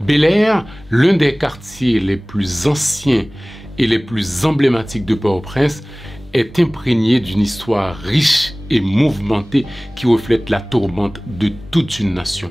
Bel Air, l'un des quartiers les plus anciens et les plus emblématiques de Port-au-Prince, est imprégné d'une histoire riche et mouvementée qui reflète la tourmente de toute une nation.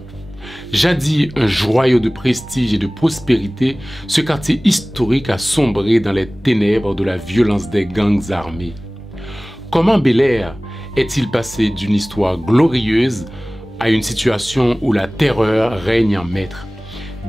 Jadis un joyau de prestige et de prospérité, ce quartier historique a sombré dans les ténèbres de la violence des gangs armés. Comment Bel Air est-il passé d'une histoire glorieuse à une situation où la terreur règne en maître,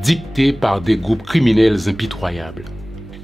dictée par des groupes criminels impitoyables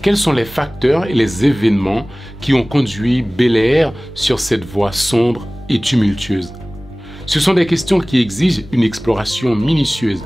Quels sont les facteurs et les événements qui ont conduit Bel Air sur cette voie sombre et tumultueuse? Ce sont des questions qui exigent une exploration minutieuse,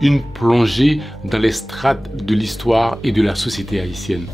une plongée dans les strates de l'histoire et de la société haïtienne.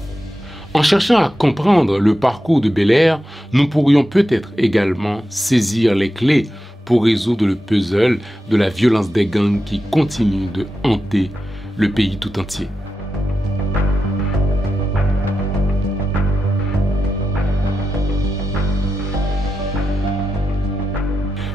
En cherchant à comprendre le parcours de Bel Air, nous pourrions peut-être également saisir les clés pour résoudre le puzzle de la violence des gangs qui continue de hanter le pays tout entier.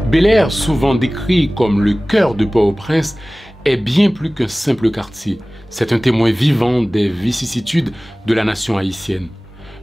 Bel Air, souvent décrit comme le cœur de Port-au-Prince, est bien plus qu'un simple quartier. C'est un témoin vivant des vicissitudes de la nation haïtienne.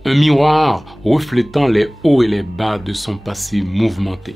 Un miroir reflétant les hauts et les bas de son passé mouvementé.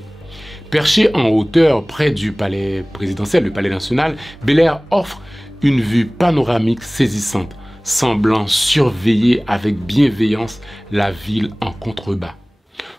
Perché en hauteur près du palais présidentiel, le palais national, Bel Air offre une vue panoramique saisissante, semblant surveiller avec bienveillance la ville en contrebas.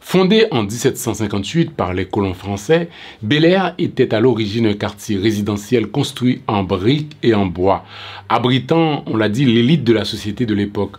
Fondé en 1758 par les colons français, Bel Air était à l'origine un quartier résidentiel construit en briques et en bois, abritant, on l'a dit, l'élite de la société de l'époque.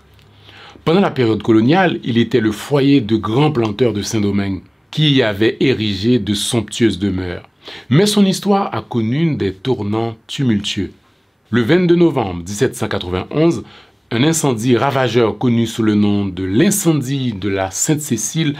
Pendant la période coloniale, il était le foyer de grands planteurs de Saint-Domingue qui y avaient érigé de somptueuses demeures. Mais son histoire a connu des tournants tumultueux. Le 22 novembre 1791, un incendie ravageur connu sous le nom de l'incendie de la Sainte-Cécile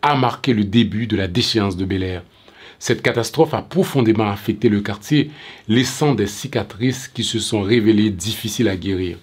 a marqué le début de la déchéance de Bel Air. Cette catastrophe a profondément affecté le quartier, laissant des cicatrices qui se sont révélées difficiles à guérir.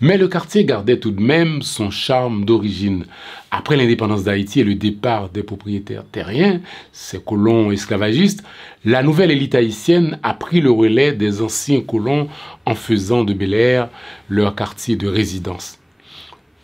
Mais le quartier gardait tout de même son charme d'origine. Après l'indépendance d'Haïti et le départ des propriétaires terriens, ces colons esclavagistes, la nouvelle élite haïtienne a pris le relais des anciens colons en faisant de Bel Air leur quartier de résidence.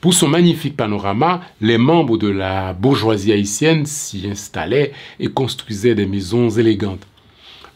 Pour son magnifique panorama, les membres de la bourgeoisie haïtienne s'y installaient et construisaient des maisons élégantes.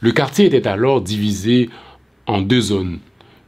Le quartier était alors divisé en deux zones,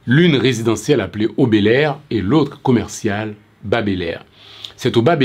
l'une résidentielle appelée Haut et l'autre commerciale Bas C'est au Bas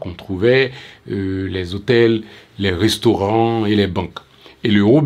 qu'on trouvait euh, les hôtels, les restaurants et les banques. Et le Haut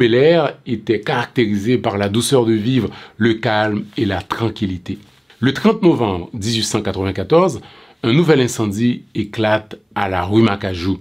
était caractérisé par la douceur de vivre, le calme et la tranquillité. Le 30 novembre 1894, un nouvel incendie éclate à la rue Macajou,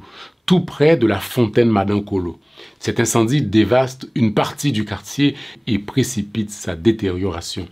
tout près de la fontaine Madancolo. Cet incendie dévaste une partie du quartier et précipite sa détérioration.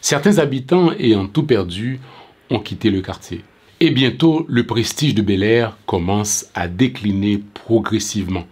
Certains habitants ayant tout perdu ont quitté le quartier. Et bientôt, le prestige de Bel Air commence à décliner progressivement.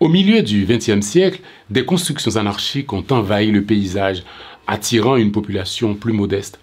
Au milieu du XXe siècle, des constructions anarchiques ont envahi le paysage, attirant une population plus modeste.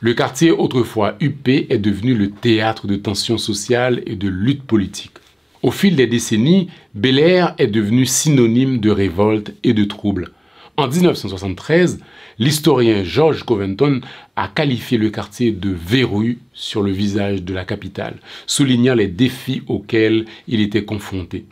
Le quartier autrefois huppé est devenu le théâtre de tensions sociales et de luttes politiques. Au fil des décennies, Bel Air est devenu synonyme de révolte et de troubles. En 1973, l'historien George Covington a qualifié le quartier de verrue sur le visage de la capitale, soulignant les défis auxquels il était confronté.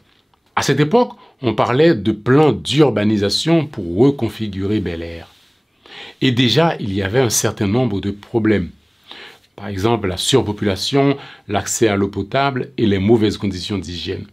À cette époque, on parlait de plans d'urbanisation pour reconfigurer Bel Air. Et déjà, il y avait un certain nombre de problèmes. Par exemple, la surpopulation, l'accès à l'eau potable et les mauvaises conditions d'hygiène.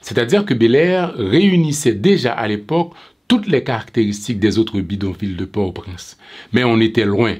C'est-à-dire que Bel Air réunissait déjà à l'époque toutes les caractéristiques des autres bidonvilles de Port-au-Prince. Mais on était loin,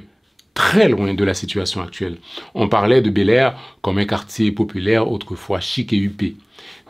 très loin de la situation actuelle. On parlait de Bel Air comme un quartier populaire autrefois chic et huppé.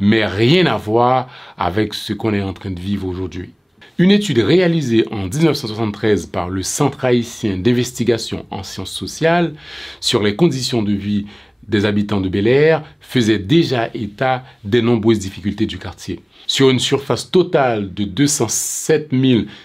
Mais rien à voir avec ce qu'on est en train de vivre aujourd'hui. Une étude réalisée en 1973 par le Centre haïtien d'investigation en sciences sociales sur les conditions de vie des habitants de Bel Air faisait déjà état des nombreuses difficultés du quartier. Sur une surface totale de 207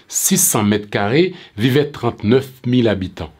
600 m2, vivaient 39 000 habitants.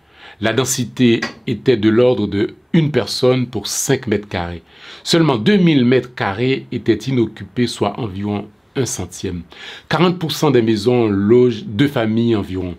La densité était de l'ordre de une personne pour 5 mètres carrés. Seulement 2000 mètres carrés étaient inoccupés, soit environ un centième. 40% des maisons logent deux familles environ.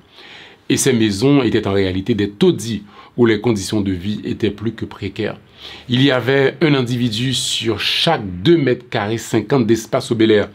Et ces maisons étaient en réalité des taudis où les conditions de vie étaient plus que précaires. Il y avait un individu sur chaque 2 mètres carrés 50 d'espace au Bel Air.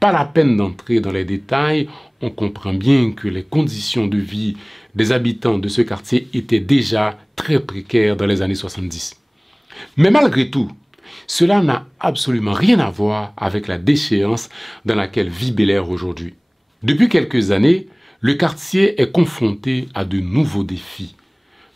Pas la peine d'entrer dans les détails, on comprend bien que les conditions de vie des habitants de ce quartier étaient déjà très précaires dans les années 70. Mais malgré tout, cela n'a absolument rien à voir avec la déchéance dans laquelle vit Bel Air aujourd'hui. Depuis quelques années, le quartier est confronté à de nouveaux défis,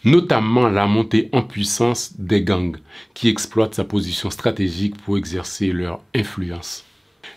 notamment la montée en puissance des gangs qui exploitent sa position stratégique pour exercer leur influence.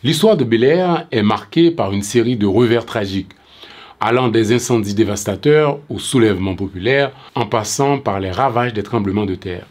L'histoire de Bel Air est marquée par une série de revers tragiques, allant des incendies dévastateurs au soulèvement populaire, en passant par les ravages des tremblements de terre.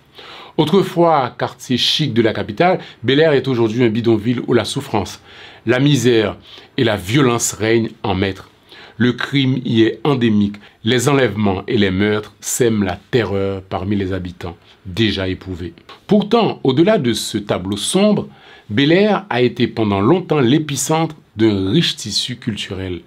Autrefois quartier chic de la capitale, Bel Air est aujourd'hui un bidonville où la souffrance, la misère et la violence règnent en maître. Le crime y est endémique. Les enlèvements et les meurtres sèment la terreur parmi les habitants, déjà éprouvés. Pourtant, au-delà de ce tableau sombre, Bel Air a été pendant longtemps l'épicentre d'un riche tissu culturel.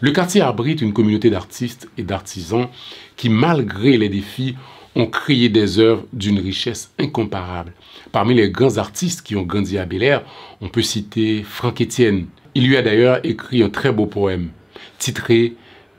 Le quartier abrite une communauté d'artistes et d'artisans qui, malgré les défis, ont créé des œuvres d'une richesse incomparable. Parmi les grands artistes qui ont grandi à Bel Air, on peut citer Franck Etienne. Il lui a d'ailleurs écrit un très beau poème titré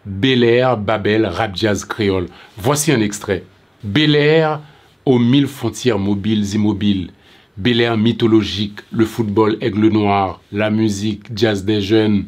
Bel Air, Babel, Rap Jazz Créole. Voici un extrait. Bel Air aux mille frontières mobiles immobiles. Bel Air mythologique, le football aigle noir, la musique, jazz des jeunes.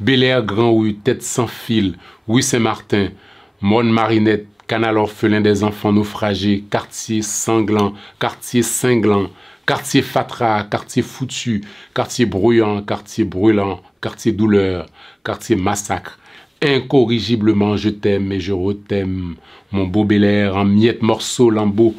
Bel Air Grand Rue, tête sans fil, Oui Saint-Martin, Mon Marinette, Canal orphelin des enfants naufragés, quartier sanglant, quartier cinglant, quartier fatra, quartier foutu, quartier bruyant, quartier brûlant, quartier douleur, quartier massacre. Incorrigiblement je t'aime et je ret'aime, mon beau Bel Air en miettes morceaux lambeaux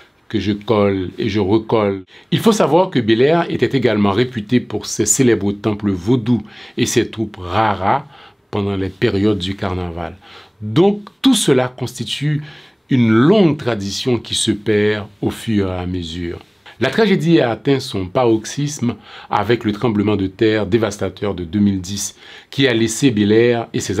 que je colle et je recolle. Il faut savoir que Bel Air était également réputé pour ses célèbres temples vaudous et ses troupes raras pendant les périodes du carnaval. Donc tout cela constitue une longue tradition qui se perd au fur et à mesure. La tragédie a atteint son paroxysme avec le tremblement de terre dévastateur de 2010 qui a laissé Bel Air et ses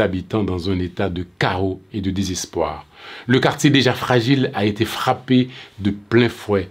habitants dans un état de chaos et de désespoir. Le quartier déjà fragile a été frappé de plein fouet,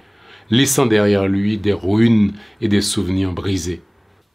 laissant derrière lui des ruines et des souvenirs brisés.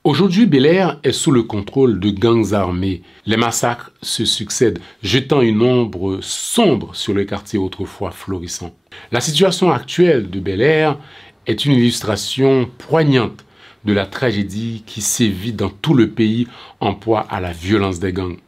Aujourd'hui, Bel Air est sous le contrôle de gangs armés. Les massacres se succèdent, jetant une ombre sombre sur le quartier autrefois florissant. La situation actuelle de Bel Air est une illustration poignante de la tragédie qui sévit dans tout le pays en poids à la violence des gangs.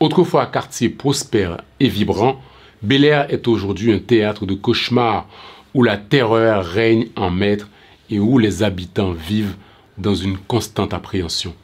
Autrefois quartier prospère et vibrant, Bel Air est aujourd'hui un théâtre de cauchemars où la terreur règne en maître et où les habitants vivent dans une constante appréhension.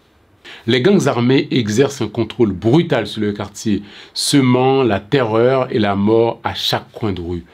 Les gangs armés exercent un contrôle brutal sur le quartier, semant la terreur et la mort à chaque coin de rue.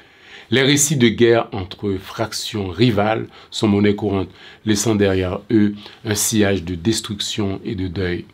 Les récits de guerre entre fractions rivales sont monnaie courante, laissant derrière eux un sillage de destruction et de deuil.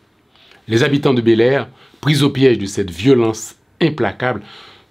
Les habitants de Bel Air, pris au piège de cette violence implacable,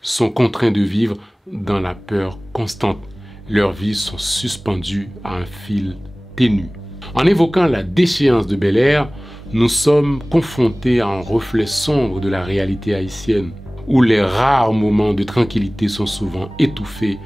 sont contraints de vivre dans la peur constante. Leurs vies sont suspendues à un fil ténu. En évoquant la déchéance de Bel Air, nous sommes confrontés à un reflet sombre de la réalité haïtienne, où les rares moments de tranquillité sont souvent étouffés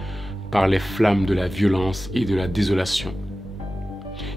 par les flammes de la violence et de la désolation.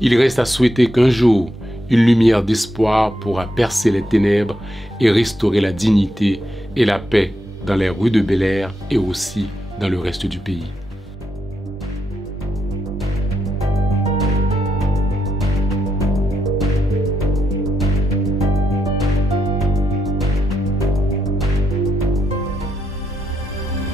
Il reste à souhaiter qu'un jour, une lumière d'espoir pourra percer les ténèbres et restaurer la dignité et la paix dans les rues de Bel Air et aussi dans le reste du pays.